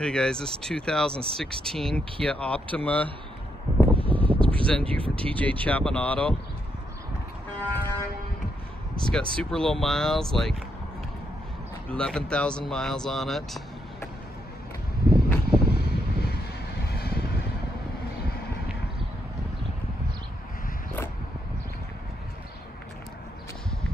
Okay guys, this 2016 Kia Optima. It's presented to you from TJ Chapman Auto. It's got super low miles, like 11,000 miles on it.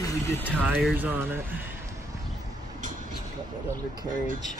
Really good tires on it. Got that undercarriage.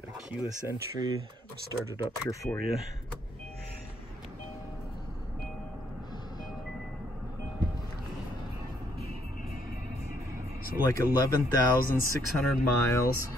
Got a keyless entry. I'll start it up here for you. So like 11,600 miles.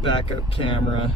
Backup camera.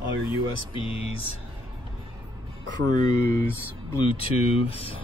All your USBs. Cruise, Bluetooth.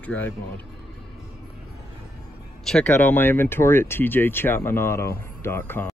Drive mode. Check out all my inventory at tjchapmanauto.com.